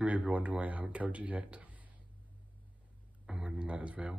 You may be wondering why I haven't killed you yet. I'm wondering that as well.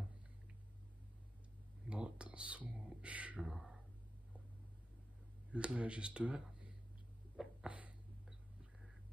Not so sure. Usually I just do it.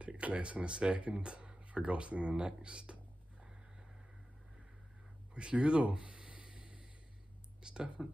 Takes less than a second, forgotten the next. With you though, it's different.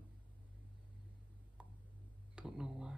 Don't know why.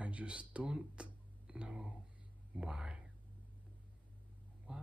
I just don't know why. Why?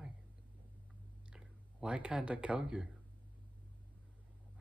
Why can't I kill you?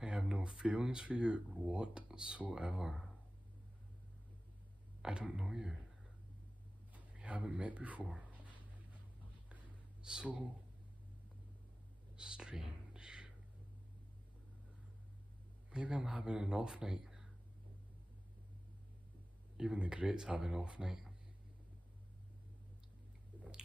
I have no feelings for you whatsoever. I don't know you. We haven't met before. So strange. Maybe I'm having an off night. Even the greats have an off night.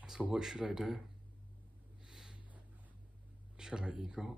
So what should I do? Should I let you go?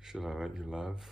Should I let you love?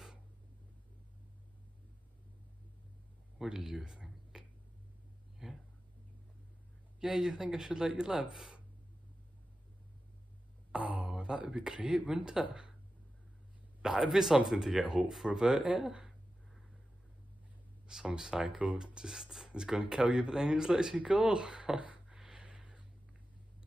What do you think? Yeah? Yeah, you think I should let you live? Oh, that would be great, wouldn't it? That'd be something to get hopeful about, yeah? Some psycho just is going to kill you, but then he just lets you go.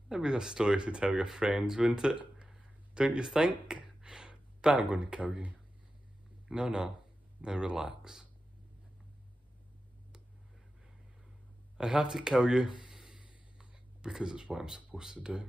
That'd be a story to tell your friends, wouldn't it? Don't you think? But I'm going to kill you. No, no. Now relax. I have to kill you because it's what I'm supposed to do.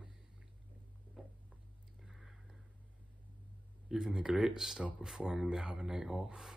Even the greats still perform when they have a night off.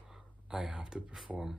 I have to perform.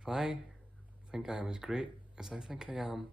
If I think I am as great as I think I am,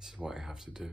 this is what I have to do.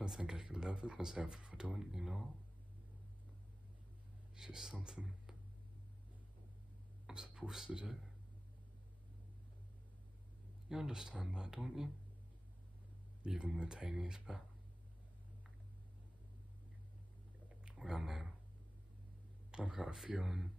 Don't think I could live with myself if I don't, you know? It's just something I'm supposed to do. You understand that, don't you? Even the tiniest bit. Well, now, I've got a feeling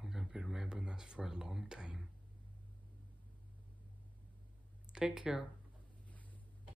I'm going to be remembering this for a long time. Take care.